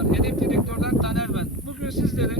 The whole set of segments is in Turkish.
Merhabalar, Hedef Dedektör'den Taner ben. Bugün sizlere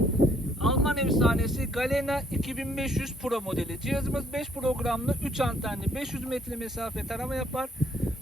Alman efsanesi Galena 2500 Pro modeli. Cihazımız 5 programlı 3 antenli 500 metre mesafe tarama yapar.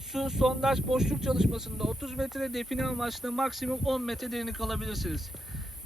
Su, sondaj, boşluk çalışmasında 30 metre, define amaçlı maksimum 10 metre derinlik alabilirsiniz.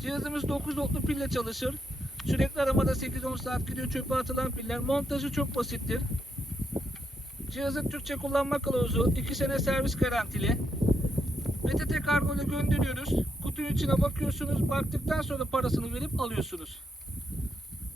Cihazımız 9 voltlu pille çalışır. Sürekli aramada 8-10 saat gidiyor çöpe atılan piller. Montajı çok basittir. Cihazın Türkçe kullanma kılavuzu 2 sene servis garantili. PTT kargo ile gönderiyoruz. Kutunun içine bakıyorsunuz. Baktıktan sonra parasını verip alıyorsunuz.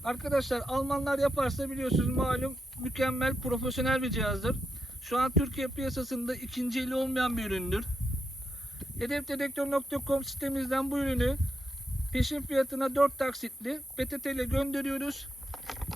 Arkadaşlar Almanlar yaparsa biliyorsunuz malum mükemmel profesyonel bir cihazdır. Şu an Türkiye piyasasında ikinci eli olmayan bir üründür. Hedefdedektör.com sitemizden bu ürünü peşin fiyatına 4 taksitli PTT ile gönderiyoruz.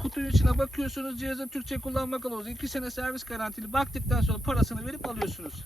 Kutunun içine bakıyorsunuz. Cihazın Türkçe kullanma kılavuzu 2 sene servis garantili. Baktıktan sonra parasını verip alıyorsunuz.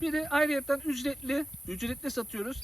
Bir de ayrıyeten ücretli, ücretli satıyoruz.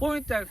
Pointer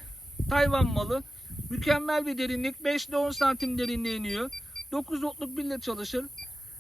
Tayvan malı. Mükemmel bir derinlik. 5 ile 10 santim derinliğe iniyor. 9 voltluk bille çalışır.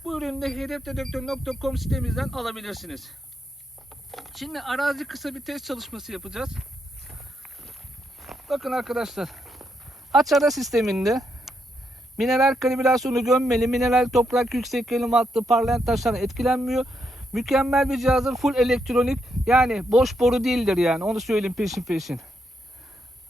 Bu ürünü de hedefdedektör.com sitemizden alabilirsiniz. Şimdi arazi kısa bir test çalışması yapacağız. Bakın arkadaşlar. Aç ara sisteminde mineral kalibrasyonu gömmeli, mineral toprak yüksek gerilim hattı parlayan taşlar etkilenmiyor. Mükemmel bir cihazdır. Full elektronik. Yani boş boru değildir yani. Onu söyleyeyim peşin peşin.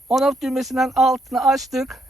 On off düğmesinden altını açtık.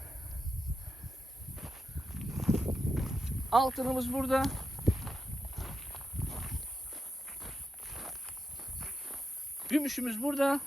Altınımız burada. Gümüşümüz burada.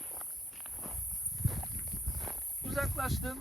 Uzaklaştım.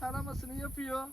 Taramasını yapıyor.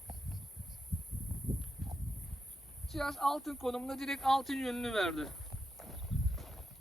Cihaz altın konumuna direkt altın yönünü verdi.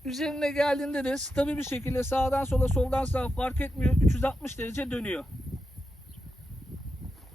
Üzerine geldiğinde de stabil bir şekilde sağdan sola soldan sağa fark etmiyor. 360 derece dönüyor.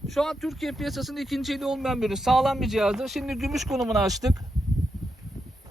Şu an Türkiye piyasasında ikinci eli olmayan bir. Sağlam bir cihazdır. Şimdi gümüş konumunu açtık.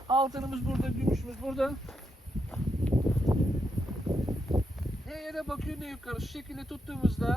Altınımız burada, gümüşümüz burada. Ne yere bakıyor ne yukarı. Şu şekilde tuttuğumuzda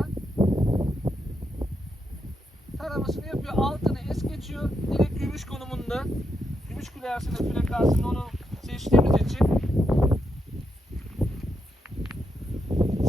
taramasını yapıyor. Altını es geçiyor. Direkt gümüş konumunda. Gümüş kulersinde frekansında onu seçtiğimiz için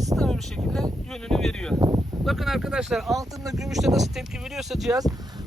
stabil bir şekilde yönünü veriyor. Bakın arkadaşlar altında gümüşte nasıl tepki veriyorsa cihaz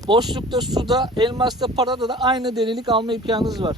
boşlukta, suda, elmasta, parada da aynı derinlik alma imkanınız var.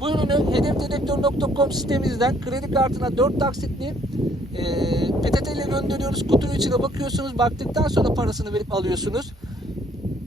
Bu ürünü hedefdedektör.com sitemizden kredi kartına 4 taksitli e, PTT ile gönderiyoruz. Kutunun içine bakıyorsunuz. Baktıktan sonra parasını verip alıyorsunuz.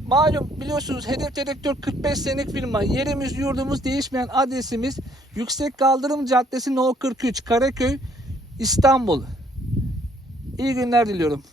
Malum biliyorsunuz Hedef Dedektör 45 senelik firma. Yerimiz, yurdumuz değişmeyen adresimiz Yüksek Kaldırım Caddesi No 43 Karaköy İstanbul. İyi günler diliyorum.